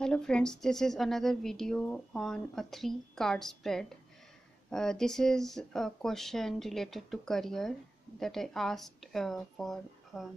hello friends this is another video on a three card spread. Uh, this is a question related to career that i asked uh, for um,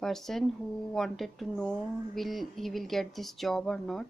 person who wanted to know will he will get this job or not.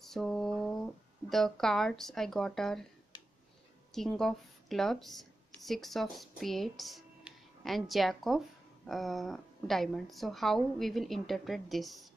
So the cards i got are king of clubs six of spades and jack of uh, diamonds. So how we will interpret this?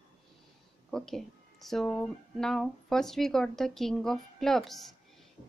Okay so now first we got the king of clubs.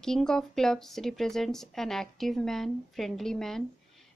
King of clubs represents an active man friendly man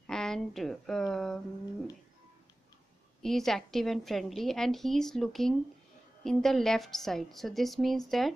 and um, he is active and friendly and he is looking in the left side. So this means that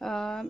uh,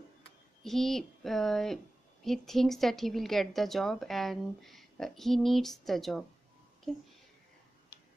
he uh, he thinks that he will get the job and uh, he needs the job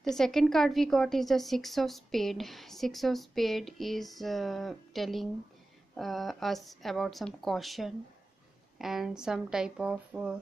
the second card we got is the six of spade. Six of spade is uh, telling uh, us about some caution and some type of uh,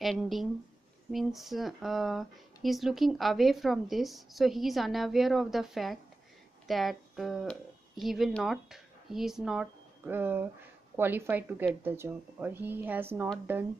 ending. Means uh, he's looking away from this. So he's unaware of the fact that uh, he will not he is not uh, qualified to get the job or he has not done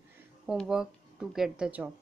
homework to get the job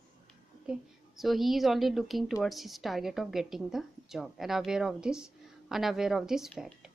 so he is only looking towards his target of getting the job and aware of this unaware of this fact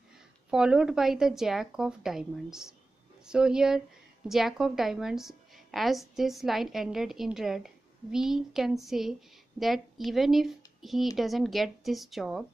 followed by the jack of diamonds. So here jack of diamonds as this line ended in red we can say that even if he doesn't get this job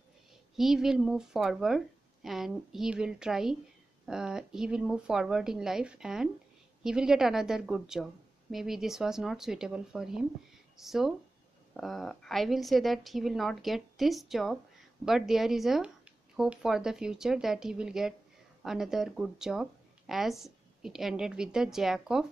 he will move forward and he will try uh, he will move forward in life and he will get another good job. Maybe this was not suitable for him. So uh, i will say that he will not get this job but there is a hope for the future that he will get another good job as it ended with the jack of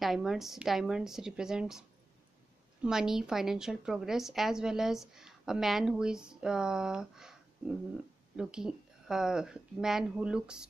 diamonds. Diamonds represents money financial progress as well as a man who is uh, mm, looking uh, man who looks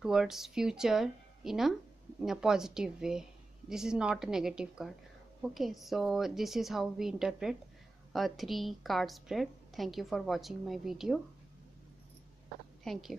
towards future in a, in a positive way. This is not a negative card okay so this is how we interpret a three card spread. Thank you for watching my video. Thank you